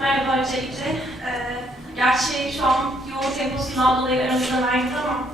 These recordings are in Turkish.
Merhaba öncelikle. Ee, gerçi şu an yoğun temposundan dolayı aramızdan ayrıldı ama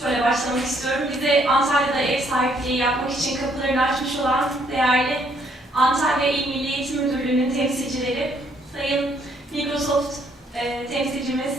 şöyle başlamak istiyorum. Bize Antalya'da ev sahipliği yapmak için kapılarını açmış olan değerli Antalya İl Milli Eğitim Müdürlüğü'nün temsilcileri, Sayın Microsoft e, temsilcimiz,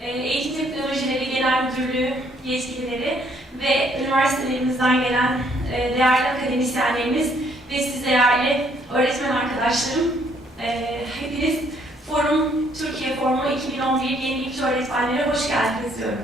e, Eğitim Teknolojileri Genel Müdürlüğü yetkilileri ve üniversitelerimizden gelen e, değerli akademisyenlerimiz ve siz değerli öğretmen arkadaşlarım, e, hepiniz Forum Türkiye Forumu 2011 Yenilikçi Öğretmenlere hoş geldiniz diyorum.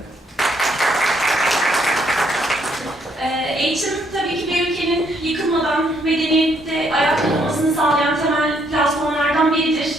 E, eğitim tabii ki bir ülkenin yıkılmadan medeniyette ayakta durmasını sağlayan temel platformlardan biridir.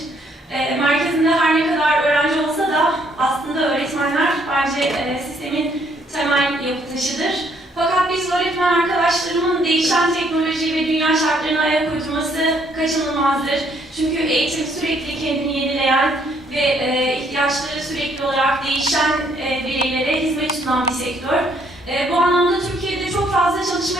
E, merkezinde her ne kadar öğrenci olsa da aslında öğretmenler bence e, sistemin temel yapı taşıdır. Fakat biz öğretmen arkadaşlarımın değişen teknoloji ve dünya şartlarına ayak uydurması kaçınılmazdır. Çünkü eğitim sürekli kendini yenileyen ve e, ihtiyaçları sürekli olarak değişen e, bireylere hizmet sunan bir sektör. E, bu anlamda Türkiye'de çok fazla çalışma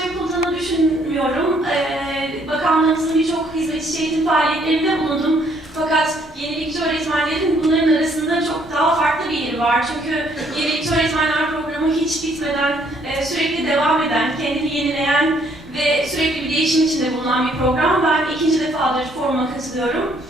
yapıldığını düşünmüyorum. E, bakanlığımızın birçok hizmetçi eğitim faaliyetlerinde bulundum. Fakat yenilikçi öğretmenlerin bunların arasında çok daha farklı bir yeri var. Çünkü yenilikçi öğretmenler programı hiç bitmeden, e, sürekli devam eden, yenileyen ve sürekli bir değişim içinde bulunan bir program. Ben ikinci defadır foruma katılıyorum.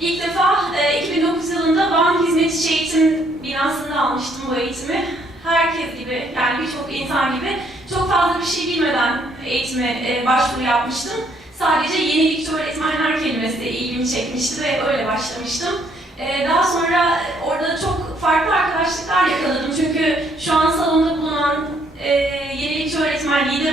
İlk defa e, 2009 yılında Van Hizmetçi Eğitim binasında almıştım bu eğitimi. Herkes gibi, yani birçok insan gibi çok fazla bir şey bilmeden eğitime e, başvuru yapmıştım. Sadece yenilikçi öğretmenler kelimesi ilgimi çekmişti ve öyle başlamıştım. Ee, daha sonra orada çok farklı arkadaşlıklar yakaladım. Çünkü şu an salonda bulunan e, yenilikçi öğretmen, lider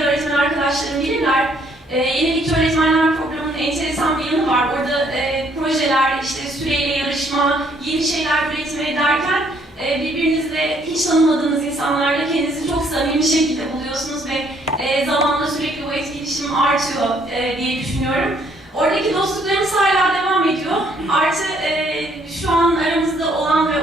öğretmen arkadaşlarım bilirler. E, yenilikçi öğretmenler programının enteresan bir yanı var. Orada e, projeler, işte süreyle yarışma, yeni şeyler üretme derken e, birbirinizle hiç tanımadığınız insanlarla kendinizi çok samimi şekilde buluyorsunuz ve e, zamanla sürekli bu etkileşim artıyor e, diye düşünüyorum. Oradaki dostluklarımız hala devam ediyor. Artı e, şu an aramızda olan ve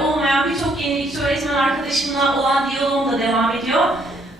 olmayan birçok yenilikçi öğretmen arkadaşımla olan diyalogum da devam ediyor.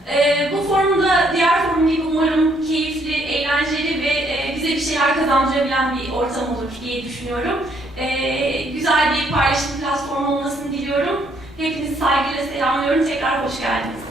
E, bu forumda diğer forum gibi umarım keyifli, eğlenceli ve e, bize bir şeyler kazandırabilen bir ortam olur diye düşünüyorum. E, güzel bir paylaşım platformu olmasını diliyorum. Hepinizi saygıyla selamlıyorum. Tekrar hoş geldiniz.